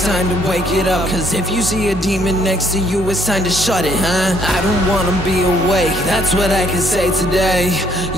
it's time to wake it up. Cause if you see a demon next to you, it's time to shut it, huh? I don't wanna be awake, that's what I can say today.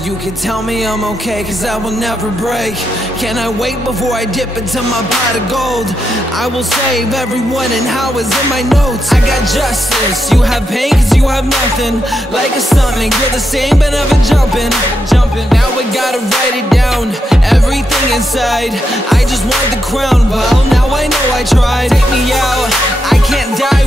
You can tell me I'm okay, cause I will never break. Can I wait before I dip into my pot of gold? I will save everyone and how is in my notes. I got justice, you have pain cause you have nothing. Like a stomach, you're the same but never jumping. Jumping, now we gotta write it down. Everything inside, I just want the crown. Well, now I know I tried. Take me out, I can't die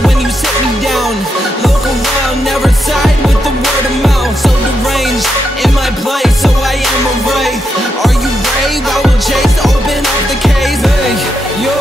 when you sit me down. Look around, never side with the word of mouth. So deranged in my place, so I am a wraith. Are you brave? I will chase, open up the case. Hey, yo,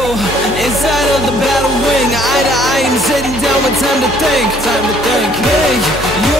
inside of the battle ring, eye to eye, I'm sitting down with time to think. Time to think. Hey, yo,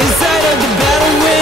inside of the battle ring,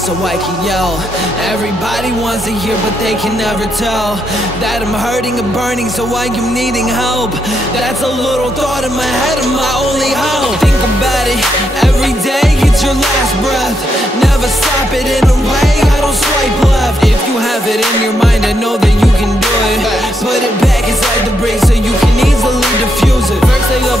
so I can yell. Everybody wants to hear, but they can never tell that I'm hurting and burning, so I am needing help. That's a little thought in my head, and my only hope. Think about it every day, your last breath. Never stop it in a way, I don't swipe left. If you have it in your mind, I know that you can do it. Put it back inside the break so you can easily diffuse it. First day of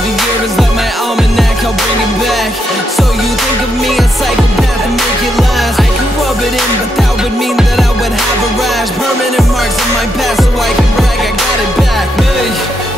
the year is like my almanac, I'll bring it back. So you think of me a psychopath and make it last. I could rub it in, but that would mean that I would have a rash. Permanent marks in my past, so I can brag I got it back. Hey,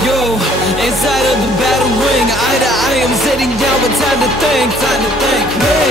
yo, inside of the battle ring, eye to I'm sitting down with time to think, time to think. Hey,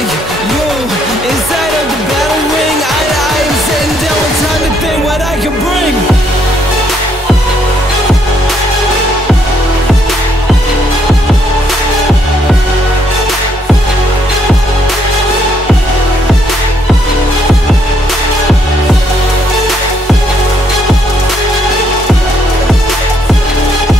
yo, inside of the battle ring, eye to I'm sitting down with time to think what I can bring.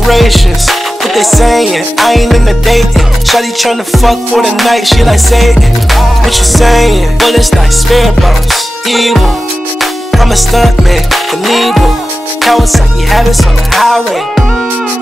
Operations. What they saying? I ain't in the dating. Shawty tryna fuck for the night, she like Satan. What you saying? Well, it's like spirit bombs, evil. I'm a stuntman, Knievel. Kawasaki habits on the highway.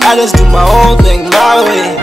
I just do my own thing my way.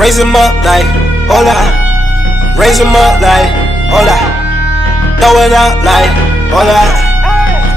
Raise 'em up like, hola. Raise 'em up like, hola. Throw it up like, hola.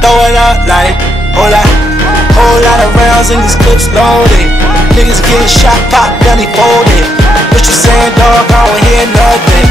Throw it up like, hola. Whole lot of rounds in these clips loaded. Niggas getting shot, pop, belly folded. What you saying, dog? I don't hear nothing.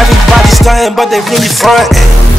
Everybody stunting, but they really frontin'.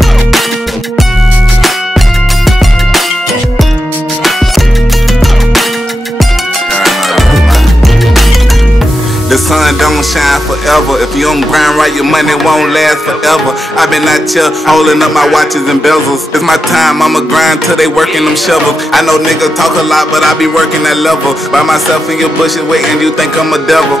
I been out here holding up my watches and bezels. It's my time, I'ma grind till they working them shovels. I know niggas talk a lot, but I be working that level. By myself in your bushes waiting, you think I'm a devil.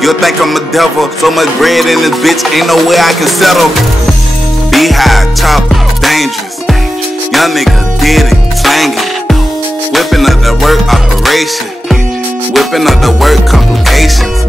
You think I'm a devil. So much bread in this bitch, ain't no way I can settle. Be high, chopper, dangerous. Young nigga did it, slanging. Whipping up the work operation. Whipping up the work complications.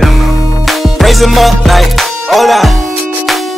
Raise them up like, hold on.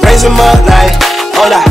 Raise them up like, hold on.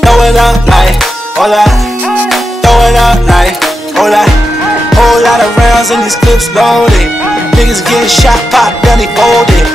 Throw it up like, hold on. Throw it up like, hold on. Whole lot of rounds in these clips loaded. Niggas getting shot, pop, belly folded.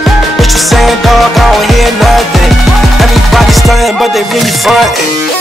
What you saying, dog? I don't hear nothing. Everybody stunting, but they really frontin'.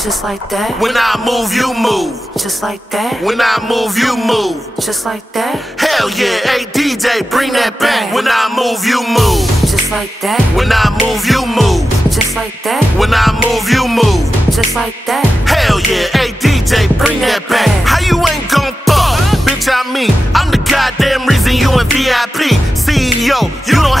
Just like that. When I move, you move. Just like that. When I move, you move. Just like that. Hell yeah, hey DJ, bring that back. When I move, you move. Just like that. When I move, you move. Just like that. When I move, you move. Just like that. Hell yeah, hey DJ, bring that back. How you ain't gon' fuck? Bitch, I mean, I'm the goddamn reason you in VIP. CEO, you don't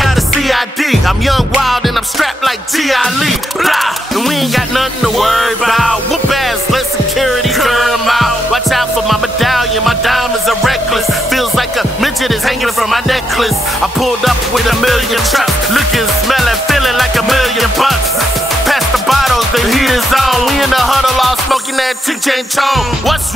have the I'm young, wild, and I'm strapped like T.I. Lee. Blah! And we ain't got nothing to worry about. Whoop ass, let security turn out. Watch out for my medallion, my diamonds are reckless. Feels like a midget is hanging from my necklace. I pulled up with a million trucks, looking, smelling, feeling like a million bucks. Pass the bottles, the heat is on. We in the huddle, all smoking that TJ Chong. What's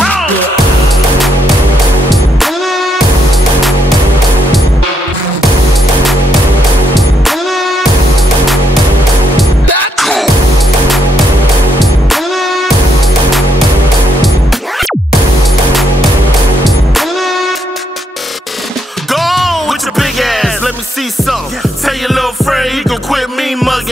wrong?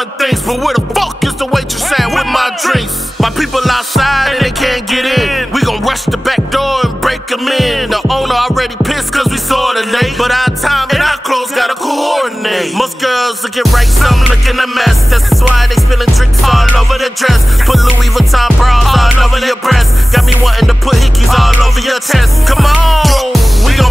One thinks. But where the fuck is the waitress at with my drinks? My people outside and they can't get in. We gon' rush the back door and break them in. The owner already pissed cause we saw the late. But our time and our clothes gotta coordinate. Most girls looking right, some looking a mess. That's why they spilling drinks all over the dress. Put Louis Vuitton bras all over your breast.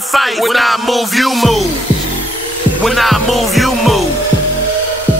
To fight. When I move, you move. When I move, you move.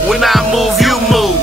When I move, you move.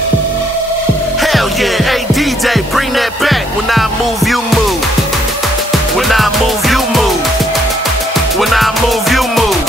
Hell yeah, hey DJ, bring that back. When I move, you move. When I move, you move. When I move, you move.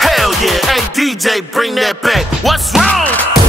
Hell yeah, hey DJ, bring that back. What's wrong?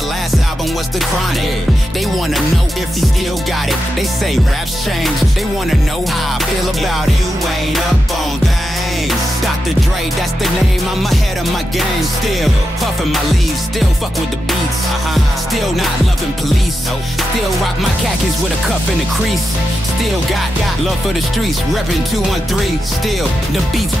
still, the beats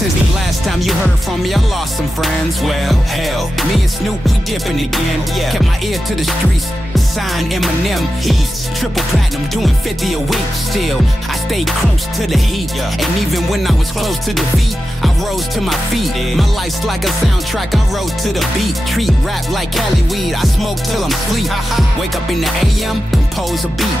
to the streets. Sign Eminem He's triple platinum, doing 50 a week still. I stayed close to the heat, and even when I was close to defeat, I rose to my feet. My life's like a soundtrack, I rose to the beat. Treat rap like Cali weed, I smoke till I'm sleep. Wake up in the AM, compose a beat.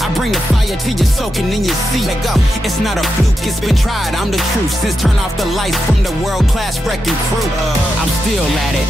I bring the fire till you're soaking in your seat. Let go. It's not a fluke, it's been tried. I'm the truth. Since turn off the lights from the world class wrecking crew, uh. I'm still at it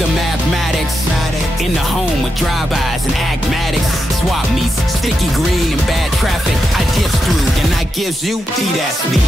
the mathematics. In the home with drive-bys and agmatics. Swap meets, sticky green and bad traffic. I dips through, then I gives you, see that's me.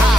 Ha!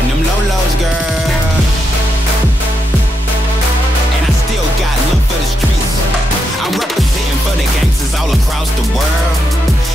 In them low-lows, girl. And I still got love for the streets. I'm representing for the gangsters all across the world.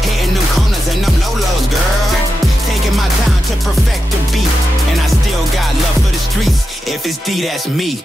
Hitting them corners and them low-lows, girl. Taking my time to perfect the beat. And I still got love for the streets. If it's D, that's me.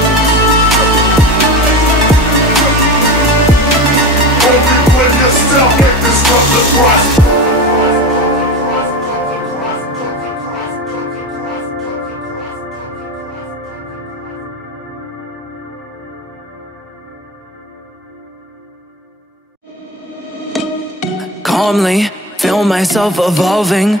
Myself evolving.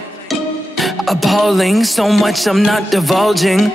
Appalling, so much I'm not divulging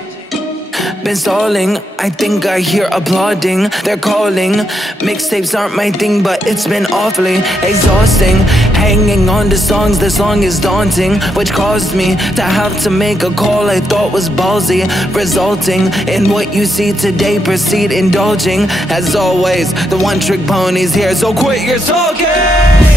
been stalling. I think I hear applauding. They're calling. Mixtapes aren't my thing, but it's been awfully exhausting. Hanging on to songs, this song is daunting, which caused me to have to make a call I thought was ballsy, resulting in what you see today. Proceed indulging, as always. The one trick pony's here, so quit your talking.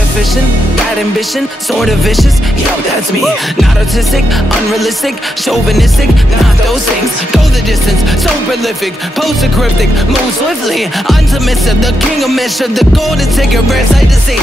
Efficient, got ambition, sort of vicious. Yo, that's me. Not artistic, unrealistic, chauvinistic. Not those things. Go the distance so prolific, post cryptic, move swiftly, unsubmissive, the king of mission, the golden ticket, rare sight to see.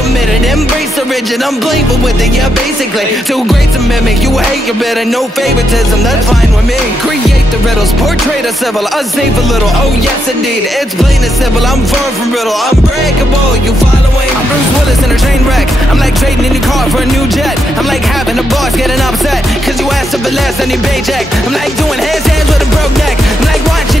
Stay committed, embrace the rigid, I'm playful with it, yeah, basically. Too great to mimic, you hate your better, no favoritism, that's fine with me. Create the riddles, portray the civil, unsafe a little, oh yes indeed, it's plain and simple, I'm far from brittle, unbreakable, you following? I'm Bruce Willis in a train wreck, I'm like trading in your car for a new jet, I'm like having a boss getting upset, cause you asked for less than your paycheck, I'm like doing handstands with a broke neck. I'm like watching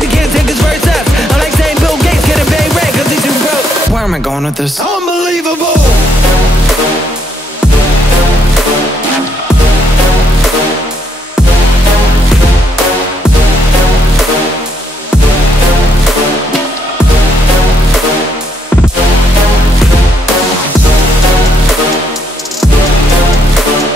the kids take his first steps. I'm like saying Bill Gates get a bay rent cause he's too broke. Where am I going with this? Oh, Unbelievable!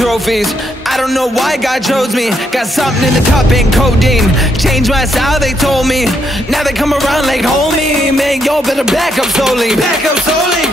Trophies. I don't know why God chose me. Got something in the cup and codeine. Changed my style, they told me. Now they come around like homie. Man, y'all better back up slowly. Back up slowly.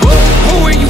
Who are you?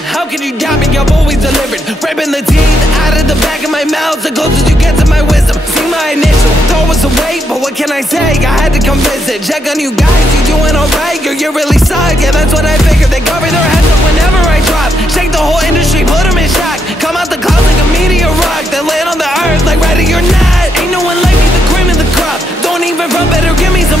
How can you doubt me? I've always delivered. Ripping the teeth out of the back of my mouth. The closest you get to my wisdom. See my initial thought was a wait, but what can I say? I had to come visit. Check on you guys. You doing alright? You're, you're really suck. Yeah, that's what I figured. They cover their heads up whenever I drop. Shake the whole industry, put them in shock. Come out the clouds like a meteor rock. Then land on the earth like ready or not. Ain't no one like me, the cream of the crop. Don't even run, better give me some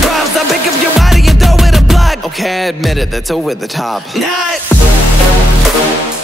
props. I pick up your body and throw it a block. Okay, I admit it, that's over the top. Not. Has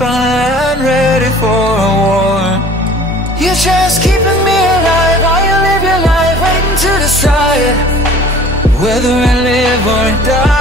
Fine, ready for a war. You're just keeping me alive while you live your life Waiting to decide Whether I live or die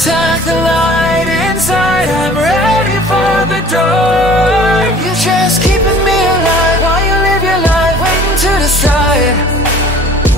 Attack the light inside, I'm ready for the door. You're just keeping me alive while you live your life Waiting to decide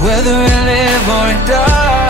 whether I live or die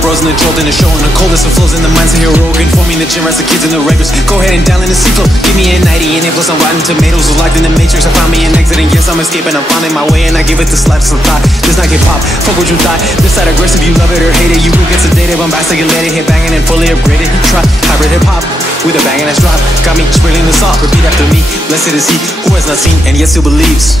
and dial in the CFLOW Give me a 90 and it plus I'm rotten tomatoes locked in the matrix I found me an exit and yes I'm escaping. I'm finding my way and I give it the slaps of thought Does not get pop, fuck what you thought. This side aggressive, you love it or hate it. You will get sedated, let it hit. Banging and fully upgraded. Try hybrid hip hop with a bang and ass drop. Got me sprinkling the salt, repeat after me. Blessed is he who has not seen and yet still believes.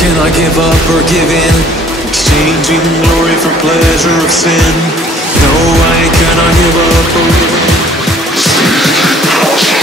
Can I give up or give in? Exchanging glory for pleasure of sin. No, I cannot give up or in Oh,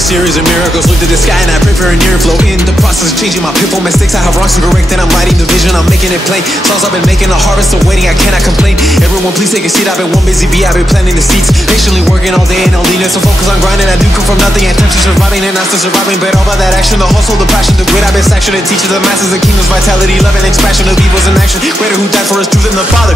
series of miracles. Looked at the sky and I pray for a near flow. In the process of changing my pitfall mistakes, I have wrongs to correct. and I'm writing the vision, I'm making it plain. Songs I've been making a harvest of waiting, I cannot complain. Everyone, please take a seat. I've been one busy bee, I've been planting the seeds. Patiently working all day and all lean. So focus on grinding. I do come from nothing, intention surviving and not still surviving. But all by that action, the hustle, the passion, the grit. I've been section and teaching the masses the kingdom's vitality, love and expansion of evils in action. Greater who died for us, truth than the Father.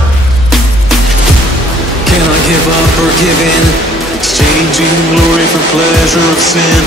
Can I give up or give in? Exchanging glory for pleasure of sin.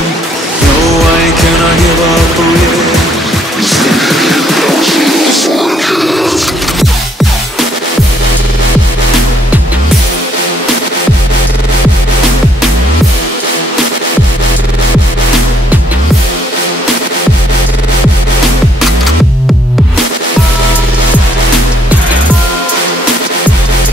No, I cannot give up or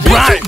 grime.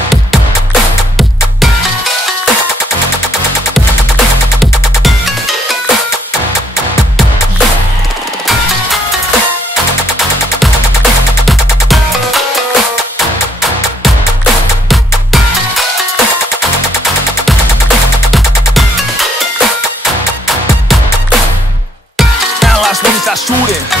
Analyze start shooting.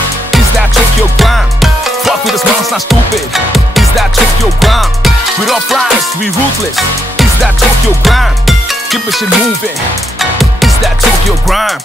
With us, it's not stupid. Is that Tokyo grime? We don't riders, we ruthless. Is that Tokyo grime? Keep the shit moving. Is that Tokyo grime?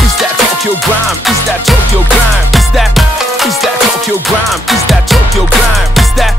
Is that Tokyo grime? Is that Tokyo grime? Is that is that Tokyo grime? Is that Tokyo grime? Is that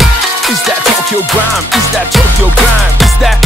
is that Tokyo grime? Is that Tokyo grime? Is that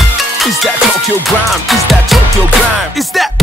is that Tokyo grime? Is that Tokyo grime? Is that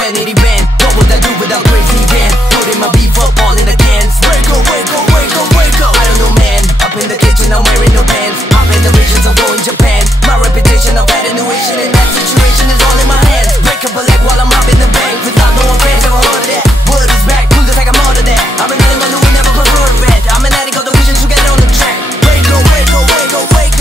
your 180 band. What would I do without crazy Dan? Putting my beef up all in the cans. Wake up, wake up, wake up, wake up. I don't know, man. Up in the kitchen, I'm wearing no pants. I'm in the visions of going Japan. My reputation of attenuation in that situation is all in my hands. Break up a leg while I'm up in the bank. Without no offense, never heard of that. Word is back, cool just like I'm out of that. I'm an animal who never prefer red. I'm an addict of the vision to get on the track. Wake up, wake up, wake up, wake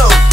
up.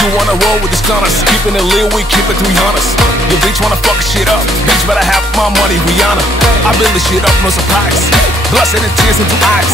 You wanna roll with the stunners, keeping it real, we keep it 300s. Your bitch wanna fuck shit up, bitch better have my money, Rihanna. I build this shit up, no surprise. Blood, sweat, and tears into eyes.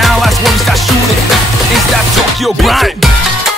Analyze when we start shooting. Is that Tokyo grime?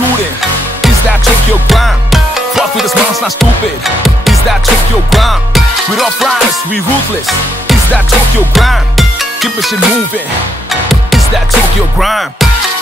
Shooting. Is that Tokyo grime? Fuck with us, man, not stupid. Is that Tokyo grime? We don't riders, we ruthless. Is that Tokyo grime? Keep the shit moving. Is that Tokyo grime?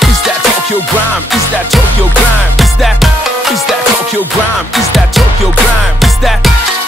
Is that Tokyo grime? Is that Tokyo grime? Is that is that Tokyo grime? Is that Tokyo grime? Is that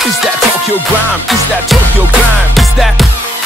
is that Tokyo grime? Is that Tokyo grime? Is that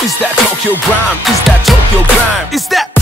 is that Tokyo grime? Is that Tokyo grime? Is that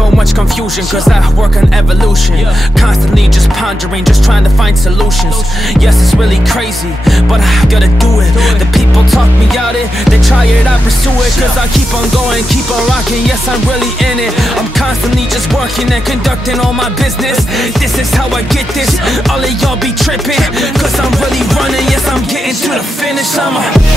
so much confusion Cause I work on evolution. Constantly just pondering, just trying to find solutions. Yes, it's really crazy, but I gotta do it. The people talk me out it, they try it, I pursue it. Cause I keep on going, keep on rocking Yes, I'm really in it. I'm constantly just working and conducting all my business. This is how I get this, all of y'all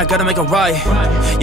Yeah, I gotta make it right.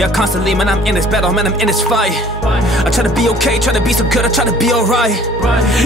Yeah, constantly, man, I'm in this battle, man, I'm in this fight. I try to be okay, try to be so good, I try to be alright.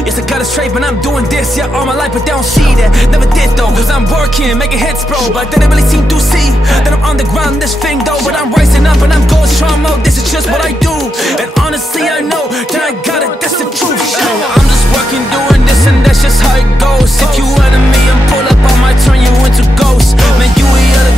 Yes, I got it straight, man, I'm doing this, yeah, all my life, but they don't see that. Never did though, cause I'm working, making hits, bro. But they don't really seem to see that I'm on the ground, this thing though. But I'm rising up and I'm going strong, oh, this is just what I do. And honestly, I know that I got it, that's the truth. So I'm just working, doing this, and that's just how it goes. If you enemy and pull up, I might turn you into ghosts. Man, you ain't other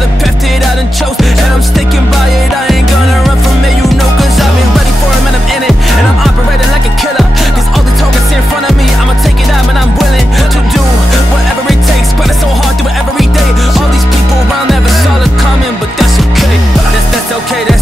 the path that I done chose And I'm sticking by it, I ain't gonna run from it, you know Cause I've been ready for it, man, I'm in it. And I'm operating like a killer. Cause all the talk is in front of me I'ma take it out, man, I'm willing to do whatever it takes. But it's so hard, do it every day. All these people around never saw it coming But that's okay, that's, that's okay, that's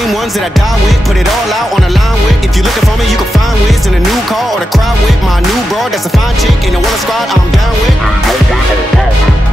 same ones that I die with. Put it all out on a line with. If you're looking for me, you can find Wiz in a new car or the crowd with. My new broad, that's a fine chick. In the one squad, I'm down with.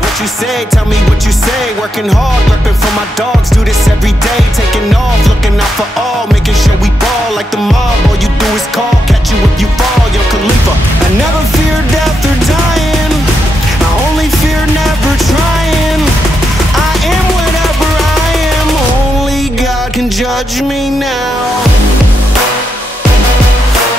What you say, tell me what you say. Working hard, repping for my dogs. Do this every day. Taking off, looking out for all. Making sure we ball like the mob. Judge me now.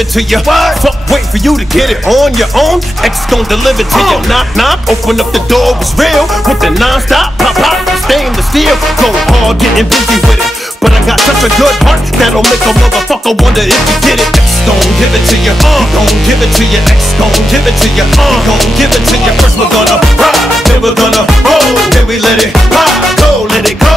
Give it to you. What? Fuck, wait for you to get it on your own. X gon' deliver to you. Knock, knock, open up the door, was real. With the non-stop, pop, pop, stainless steel. Go hard, getting busy with it. But I got such a good heart that'll make a motherfucker wonder if you get it. X gon' give it to you. Uh, gon' give it to you. X gon' give it to you. Uh, gon' give it to you. First we're gonna ride, then we're gonna roll, then we let it pop, go, let it go.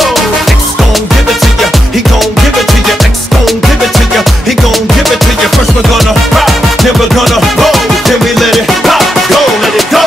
We're gonna rock, then we're gonna roll, then we let it pop, go, let it go.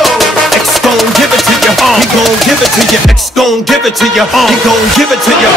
X gon' give it to you. He gon' give it to you. X gon' give it to you. He gon' give it to you.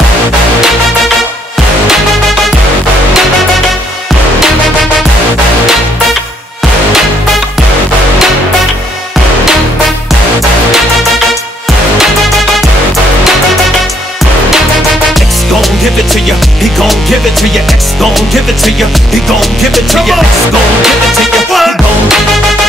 Give it to you. He gon' give it to you. X gon' give it to you. He gon' give it to you. X gon' give it to you. He gon'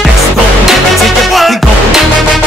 X gon' give it to you. He gon'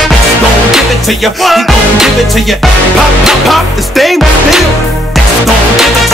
X gon' give it to you. He gon' give it to you. Pop, pop, pop. The stain still. X gon' give it to you.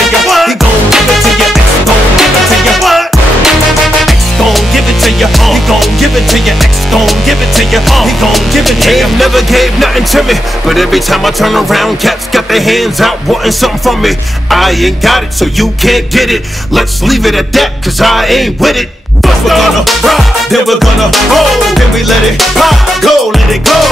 To you. He gon' give it to you. X gon' give it to you. He gon' give it to you. Ain't never gave nothing to me, but every time I turn around, cats got their hands out wanting something from me. I ain't got it, so you can't get it. Let's leave it at that, cause I ain't with it. First we're gonna ride, then we're gonna roll, then we let it pop, go, let it go.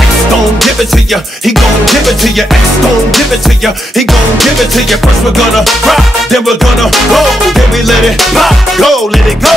X gon' give it to you, he gon' give it to you. X gon' give it to you, he gon' give it to you. First we're gonna ride, then we're gonna roll, then we let it pop, go, let it go.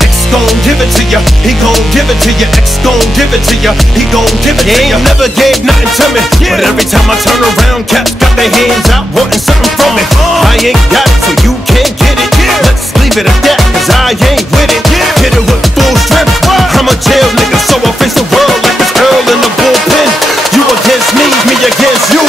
X gon' give it to you, he gon' give it to you. X gon' give it to you, he gon' give it to you. Never gave nothing to me, but every time I turn around, cats got their hands out wanting something from me. Uh-huh. I ain't got it, so you can't get it. Let's leave it at that, cause I ain't with it. Hit it with full strength. I'm a jail nigga, so I face the world like it's Earl in the bullpen. You against me, me against you.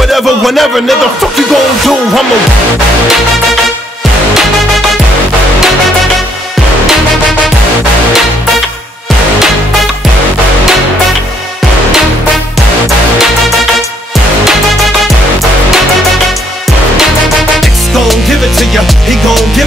Whatever, whenever, nigga, fuck you gon' do? I'm a.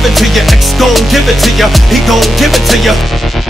give it to you. X gon' give it to you. He gon' give it to you.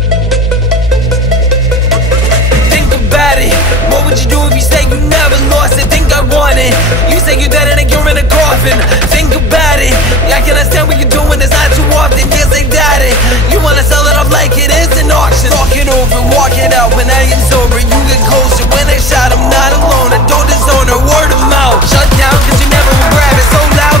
Coffin. Think about it. I can understand what you're doing. It's not too often. Yes, they died it. You wanna sell it off like it is an auction. Talk it over, walk it out. When I am sober, you get closer. When I shot, I'm not alone. I don't disown her. Word of mouth. Shut down, cause you never will grab it. So loud,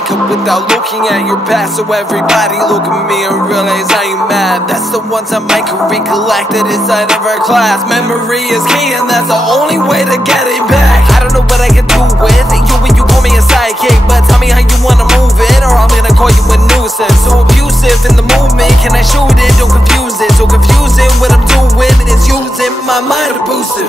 wake up without looking at your past. So everybody look at me and realize I ain't mad. That's the one time I can recollect it inside of our class. Memory is key, and that's the only way to get it back. I what I can do with it. You when you call me a sidekick, but tell me how you wanna move it, or I'm gonna call you a nuisance. So abusive in the movement, can I shoot it? Don't confuse it. So confusing what I'm doing is using my mind to boost it.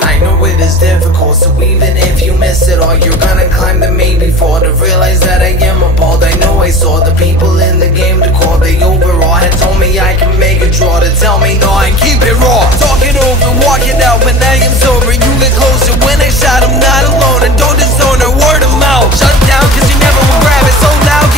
I know it is difficult, so even if you miss it all, you're gonna climb the me before to realize that I am appalled. I know I saw the people in the game to call. They overall had told me I can make a draw to tell me no and keep it raw. Talk it over, walk it out when I am sober. You get closer when I shot. I'm not alone and don't disown her. Word of mouth. Shut down, cause you never will grab it. So loud,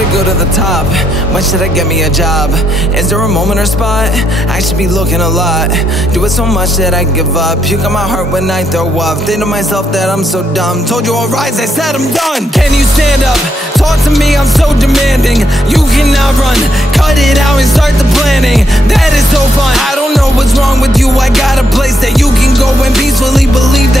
give up. You got my heart when I throw up. Think to myself that I'm so dumb. Told you I'll rise, I said I'm done. Can you stand up? Talk to me, I'm so demanding. You cannot run. Cut it out and start the planning. That is so fun. I don't know what's wrong with you. I got a place that you can go and peacefully believe that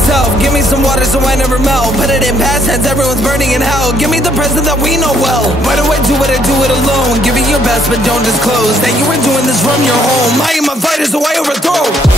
myself Give me some water so I never melt. Put it in past tense, everyone's burning in hell. Give me the present that we know well. Why do I do it? I do it alone? Give it your best but don't disclose That you were doing this from your home. I am a fighter so I overthrow.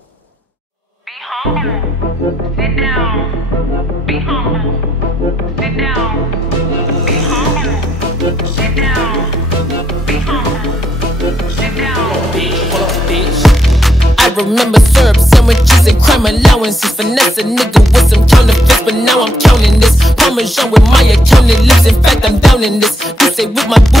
showing with my accountant lips. In fact, I'm down in this. You say with my boo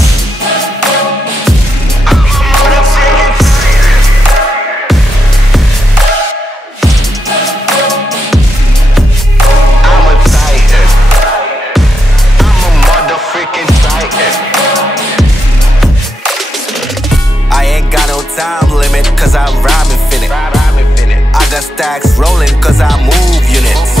time limit, cause I'm rhyming finit. I got stacks rolling, cause I move units.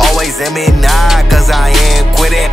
Always in me nine, cause I ain't quitting.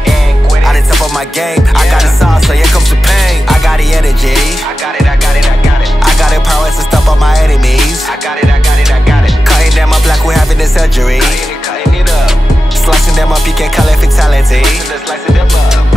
I done top of my game, I got a sauce, so here comes the pain. I got the energy. I got it, I got it, I got it. I got the power to stop all my enemies. I got it, I got it, I got it. Cutting them up like we're having a surgery. Cutting it, cutting it up. Slicing them up, you can't call it fatality. Slicing them up.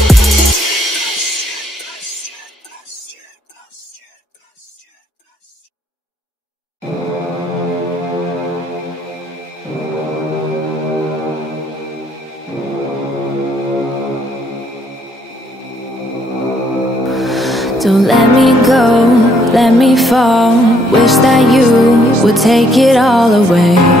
take it all away.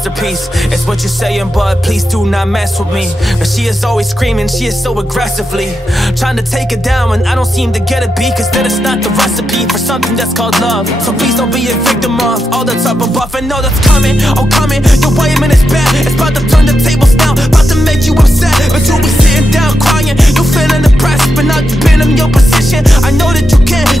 Masterpiece. It's what you're saying, but please do not mess with me. But she is always screaming, she is so aggressively trying to take it down, and I don't seem to get a beat. Cause that is not the recipe for something that's called love. So please don't be a victim of all the type of buff. I know that's coming, oh, coming. Your way, man, it's bad. It's about to turn the tables now, about to make you upset. But you'll be sitting down crying, You're feeling depressed, but now you've been in your position. I know that you can, you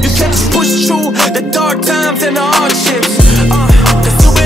can just push through the dark times and the hardships. Uh,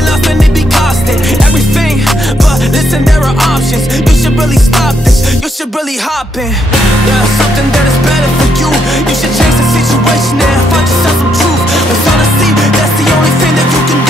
lost and it be costing everything. But listen, there are options. You should really stop this. You should really hop in. Yeah, something that is better for you. You should change the situation and find yourself some truth. Cause honestly, that's the only thing that you can do.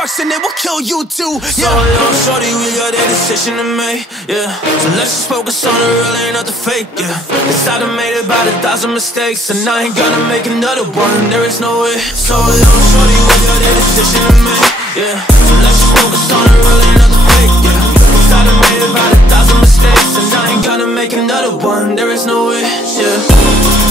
Will it will kill you too. Yeah. So, little shorty, we got a decision to make. Yeah. So let's just focus on the real and not the fake. Yeah. Cause I done made about a thousand mistakes. And I ain't gonna make another one. There is no way. So, little shorty, we got a decision to make. Yeah. So let's just focus on the real and not the fake. Yeah. Cause I done made about a thousand mistakes. And I ain't gonna make another one. There is no way. Yeah.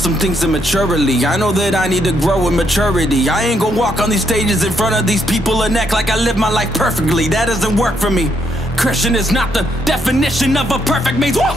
some things immaturely. I know that I need to grow in maturity. I ain't gonna walk on these stages in front of these people and act like I live my life perfectly. That doesn't work for me. Christian is not the definition of a perfect means. Whoa!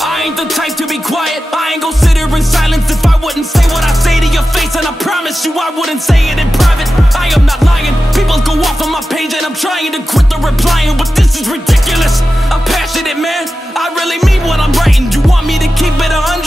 I ain't the type to be quiet. I ain't gonna sit here in silence if I wouldn't say what I say to your face. And I promise you, I wouldn't say it in private. I am not lying. People go off on my page, and I'm trying to quit the replying, but this is ridiculous. I'm passionate, man. I really mean what I'm writing. You want me to keep it on?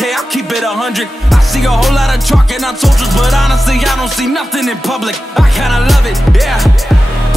okay, I'll keep it a hundred. I see a whole lot of chalk and not soldiers, but honestly, I don't see nothing in public. I kinda love it, yeah.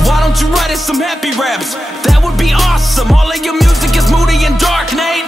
Why don't you write us some happy raps? That would be awesome. All of your music is moody and dark, Nate.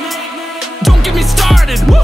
Don't get me started. Woo.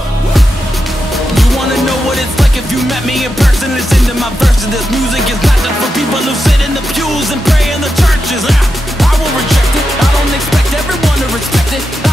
You wanna know what it's like if you met me in person? Listen to my verses. This music is not just for people who sit in the pews and pray in the churches. I will reject it. I don't expect everyone to respect it.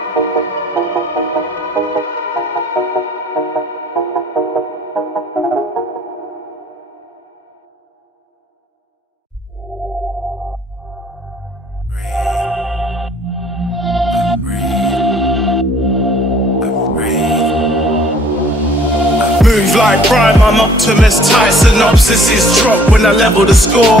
Level the score.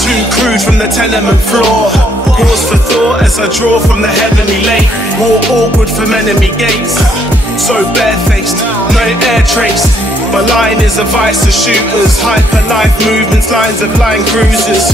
Too crude from the tenement floor. Pause for thought as I draw from the heavenly lake. Walk awkward from enemy gates. So barefaced, no air trace. My line is a vice of shooters. Hyper life movements, lines of line cruisers.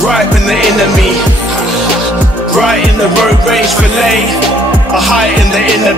Ripen the enemy. Right in the road rage fillet. A height in the inner.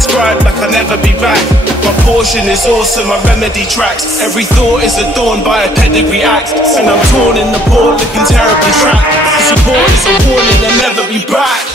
Scribe like I'll never be back. My portion is awesome, my remedy tracks. Every thought is adorned by a pedigree act. And I'm torn in the port, looking terribly trapped. Support is a warning, I'll never be back.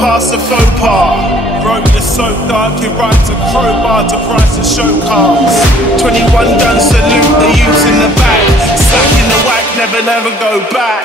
Past the faux pas. Road is so dark, it rides a crowbar to price of show cars. 21 gun salute, the youths in the back. Slack in the whack, never, never go back.